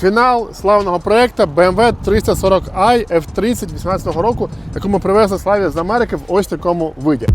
Фінал славного проекту BMW 340i F30 18 року, яку ми привезли Славі з Америки в ось такому виді.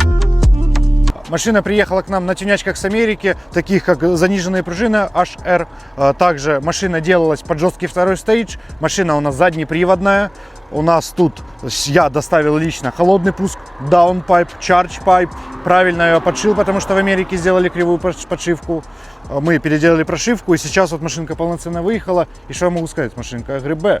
Машина приехала к нам на тюнячках с Америки, таких как заниженные пружины HR. А, Также машина делалась под жесткий второй стейдж. Машина у нас заднеприводная. У нас тут я доставил лично холодный пуск, даунпайп, pipe. Правильно ее подшил, потому что в Америке сделали кривую подш- подшивку. А, Мы переделали прошивку, и сейчас вот машинка полноценно выехала. И что я могу сказать? Машинка грибе.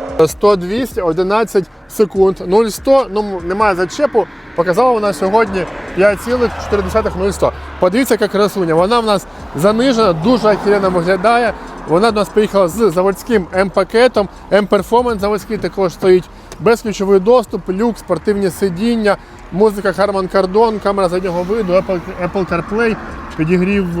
100-200, 11 секунд. 0-100, ну немає зачепу. Показала вона сьогодні 5,4 Подивіться, яка красуня. Вона в нас занижена, дуже охеренно виглядає. Вона до нас приїхала з заводським М-пакетом. М-перформанс заводський також стоїть. Безключовий доступ, люк, спортивні сидіння, музика Harman Kardon, камера заднього виду, Apple, Apple CarPlay, підігрів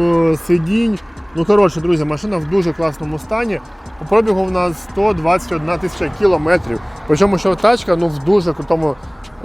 е, сидінь. Ну, коротше, друзі, машина в дуже класному стані. По пробігу в нас 121 тисяча кілометрів. Причому, що тачка ну, в дуже крутому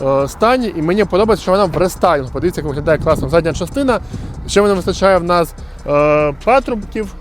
е, стані. І мені подобається, що вона в рестайлінг. Подивіться, як виглядає класно задня частина. Ще вона вистачає в нас е, патрубків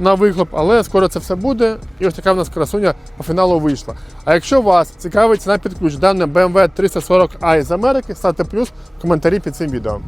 на вихлоп, але скоро це все буде. І ось така в нас красуня по фіналу вийшла. А якщо вас цікавить ціна під ключ дане BMW 340i з Америки, ставте плюс в коментарі під цим відео.